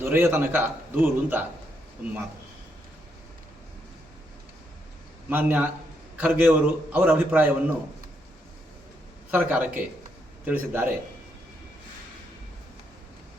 ದೊರೆಯ ತನಕ ದೂರು ಅಂತ ಒಂದು ಮಾತು. ಮಾನ್ಯ ಖರ್ಗೆಯವರು ಅವರ ಅಭಿಪ್ರಾಯವನ್ನು ಸರ್ಕಾರಕ್ಕೆ ತಿಳಿಸಿದ್ದಾರೆ.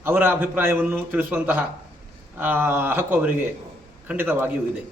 ಅವರ ಅಭಿಪ್ರಾಯವನ್ನು ತಿಳಿಸುವಂತಹ ಹಕ್ಕು ಅವರಿಗೆ ಖಂಡಿತವಾಗಿಯೂ ಇದೆ.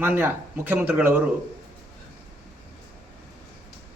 ಮಾನ್ಯ ಮುಖ್ಯಮಂತ್ರಿಗಳವರು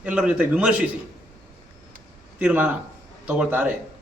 ಎಲ್ಲರ ಜೊತೆ ವಿಮರ್ಶಿಸಿ ತೀರ್ಮಾನ ತಗೊಳ್ತಾರೆ.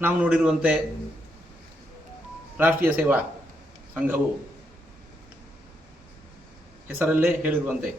ನಾವು ನೋಡಿರುವಂತೆ ರಾಷ್ಟ್ರೀಯ ಸೇವಾ ಸಂಘವು ಹೆಸರಲ್ಲೇ ಹೇಳಿರುವಂತೆ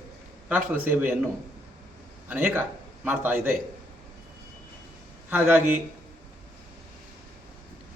ರಾಷ್ಟ್ರದ ಸೇವೆಯನ್ನು ಅನೇಕ ಮಾಡ್ತಾ ಇದೆ. ಹಾಗಾಗಿ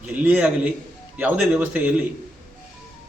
ಎಲ್ಲಿಯೇ ಆಗಲಿ, ಯಾವುದೇ ವ್ಯವಸ್ಥೆಯಲ್ಲಿ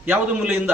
ಯಾವುದೇ ಮೂಲೆಯಿಂದ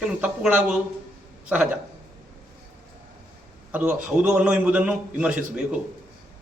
ಕೆಲವು ತಪ್ಪುಗಳಾಗುವುದು ಸಹಜ. ಅದು ಹೌದು ಅಲ್ಲೋ ಎಂಬುದನ್ನು ವಿಮರ್ಶಿಸಬೇಕು.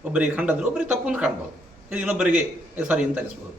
ಒಬ್ಬರಿಗೆ ಕಂಡದ್ರೆ ಒಬ್ಬರಿಗೆ ತಪ್ಪು ಅಂತ ಕಾಣ್ಬೋದು. ಇದು ಇನ್ನೊಬ್ಬರಿಗೆ ಸಾರಿ ಅಂತ ಅನಿಸ್ಬೋದು.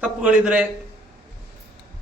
ತಪ್ಪುಗಳಿದ್ರೆ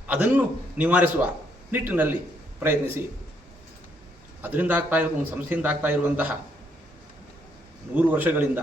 ಅದನ್ನು ನಿವಾರಿಸುವ ನಿಟ್ಟಿನಲ್ಲಿ ಪ್ರಯತ್ನಿಸಿ. ಅದರಿಂದ ಆಗ್ತಾ ಇರುವ, ಒಂದು ಸಂಸ್ಥೆಯಿಂದ ಆಗ್ತಾ ಇರುವಂತಹ ನೂರು ವರ್ಷಗಳಿಂದ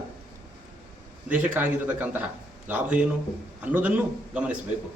ದೇಶಕ್ಕಾಗಿರತಕ್ಕಂತಹ ಲಾಭ ಏನು ಅನ್ನೋದನ್ನು ಗಮನಿಸಬೇಕು.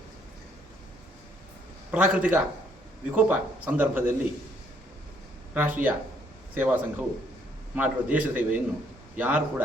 ಪ್ರಾಕೃತಿಕ ವಿಕೋಪ ಸಂದರ್ಭದಲ್ಲಿ ರಾಷ್ಟ್ರೀಯ ಸೇವಾ ಸಂಘವು ಮಾಡಿರುವ ದೇಶ ಸೇವೆಯನ್ನು ಯಾರು ಕೂಡ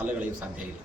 ಅಲ್ಲಗಳೆಯಲು ಸಾಧ್ಯ ಇಲ್ಲ.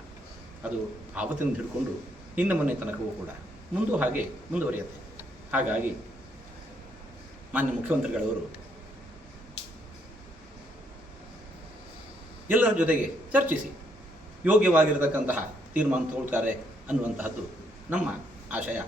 ಅದು ಆವತ್ತಿನಿಂದ ಹಿಡ್ಕೊಂಡು ನಿನ್ನ ಮೊನ್ನೆ ತನಕವೂ ಕೂಡ ಮುಂದೂ ಹಾಗೆ ಮುಂದುವರಿಯುತ್ತೆ. ಹಾಗಾಗಿ ಮಾನ್ಯ ಮುಖ್ಯಮಂತ್ರಿಗಳವರು ಎಲ್ಲರ ಜೊತೆಗೆ ಚರ್ಚಿಸಿ. ಯೋಗ್ಯವಾಗಿರತಕ್ಕಂತಹ ತೀರ್ಮಾನ ತಗೊಳ್ತಾರೆ ಅನ್ನುವಂತಹದ್ದು ನಮ್ಮ ಆಶಯ.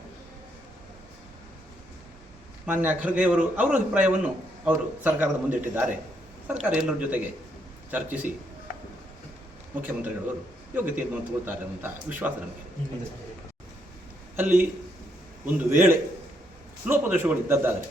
ಮಾನ್ಯ ಖರ್ಗೆಯವರು ಅವರ ಅಭಿಪ್ರಾಯವನ್ನು ಅವರು ಸರ್ಕಾರದ ಮುಂದಿಟ್ಟಿದ್ದಾರೆ. ಸರ್ಕಾರ ಎಲ್ಲರ ಜೊತೆಗೆ ಚರ್ಚಿಸಿ ಮುಖ್ಯಮಂತ್ರಿಗಳವರು ಯೋಗ್ಯತೆಯನ್ನು ತಗೊಳ್ತಾರೆ ಅಂತ ವಿಶ್ವಾಸ ನಮಗೆ. ಅಲ್ಲಿ ಒಂದು ವೇಳೆ ಲೋಪದೋಷಗಳು ಇದ್ದದ್ದಾದರೆ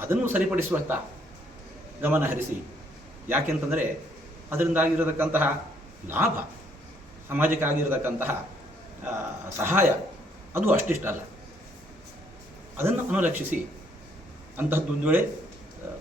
ಅದನ್ನು ಸರಿಪಡಿಸುವತ್ತ ಗಮನ ಹರಿಸಿ ಯಾಕೆಂತಂದರೆ ಅದರಿಂದ ಆಗಿರತಕ್ಕಂತಹ ಲಾಭ ಸಮಾಜಕ್ಕೆ ಆಗಿರತಕ್ಕಂತಹ ಸಹಾಯ ಅದು ಅಷ್ಟಿಷ್ಟಲ್ಲ ಅದನ್ನು ಅನುಲಕ್ಷಿಸಿ ಅಂತಹದ್ದು ಒಂದು ವೇಳೆ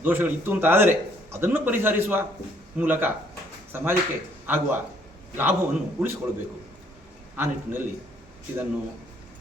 ದೋಷಗಳು ಇತ್ತು ಅಂತ ಆದರೆ ಅದನ್ನು ಪರಿಹರಿಸುವ ಮೂಲಕ ಸಮಾಜಕ್ಕೆ ಆಗುವ ಲಾಭವನ್ನು ಉಳಿಸಿಕೊಳ್ಬೇಕು ಆ ನಿಟ್ಟಿನಲ್ಲಿ ಇದನ್ನು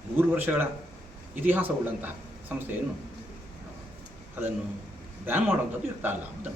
ಮೂರು ವರ್ಷಗಳ ಇತಿಹಾಸವುಳ್ಳಂತಹ ಸಂಸ್ಥೆಯನ್ನು ಅದನ್ನು ಬ್ಯಾನ್ ಮಾಡುವಂಥದ್ದು ಯುಕ್ತ ಅಲ್ಲ ಅಂತ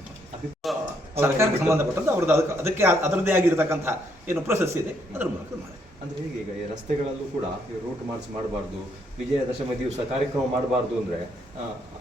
ಸರ್ಕಾರಕ್ಕೆ ಸಂಬಂಧಪಟ್ಟದ್ದು ಅವ್ರದ್ದು ಅದಕ್ಕೆ ಅದಕ್ಕೆ ಅದರದ್ದೇ ಆಗಿರತಕ್ಕಂತಹ ಏನು ಪ್ರೊಸೆಸ್ ಇದೆ ಅದರ ಮೂಲಕ ಮಾಡಿ ಅಂದ್ರೆ ಹೇಗೆ ಈಗ ಈ ರಸ್ತೆಗಳಲ್ಲೂ ಕೂಡ ರೂಟ್ ಮಾರ್ಚ್ ಮಾಡಬಾರ್ದು ವಿಜಯದಶಮಿ ದಿವಸ ಕಾರ್ಯಕ್ರಮ ಮಾಡಬಾರ್ದು ಅಂದ್ರೆ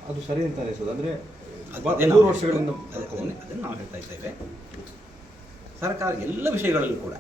ಅದು ಸರಿ ಅಂತ ಅನಿಸೋದು ಅಂದ್ರೆ ಮೂರು ವರ್ಷಗಳಿಂದ ಅದೇ- ಅದನ್ನೇ ಅದನ್ನು ನಾವು ಹೇಳ್ತಾ ಇದ್ದೇವೆ. ಸರ್ಕಾರ ಎಲ್ಲ ವಿಷಯಗಳಲ್ಲೂ ಕೂಡ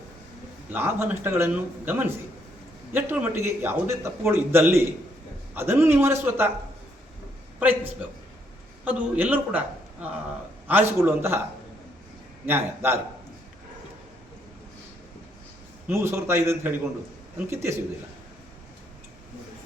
ಲಾಭ ನಷ್ಟಗಳನ್ನು ಗಮನಿಸಿ. ಎಷ್ಟರ ಮಟ್ಟಿಗೆ ಯಾವುದೇ ತಪ್ಪುಗಳು ಇದ್ದಲ್ಲಿ ಅದನ್ನು ನಿವಾರಿಸುವತ್ತ ಪ್ರಯತ್ನಿಸಬೇಕು. ಅದು ಎಲ್ಲರೂ ಕೂಡ ಆರಿಸಿಕೊಳ್ಳುವಂತಹ ನ್ಯಾಯ, ದಾರಿ. ಮೂರು ಸಾವಿರ ಇದೆ ಅಂತ ಹೇಳಿಕೊಂಡು ಅದನ್ನು ಕಿತ್ತೆಸೆಯುವುದಿಲ್ಲ.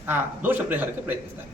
ಆ ದೋಷ ಪರಿಹಾರಕ್ಕೆ ಪ್ರಯತ್ನಿಸ್ತಾನೆ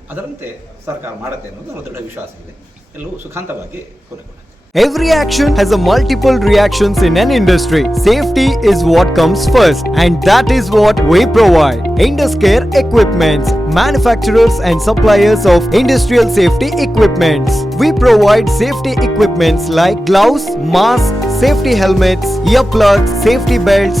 ಅದರಂತೆ ಸರ್ಕಾರ ಮಾಡುತ್ತೆ ಅನ್ನೋದು ನಮ್ಮ ದೃಢ ವಿಶ್ವಾಸ ಇದೆ. ಎಲ್ಲವೂ ಸುಖಾಂತವಾಗಿ ಕೊನೆಗೊಳ್ಳುತ್ತೆ Every action has a multiple reactions in an industry. Safety is what comes first, and that is what we provide. Induscare Equipments, manufacturers and suppliers of industrial safety equipments. We provide safety equipments like gloves, masks, safety helmets, earplugs, safety belts,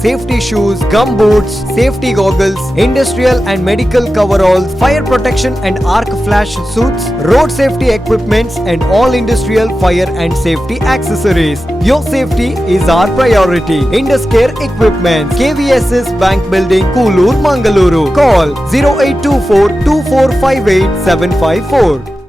safety shoes, gum boots, safety goggles, industrial and medical coveralls, fire protection and arc flash suits, road safety equipments, and all industrial fire and safety accessories. Your safety is our priority. Induscare Equipments, KVSS Bank Building, Kulur, Mangaluru. Call 0824 2458 754.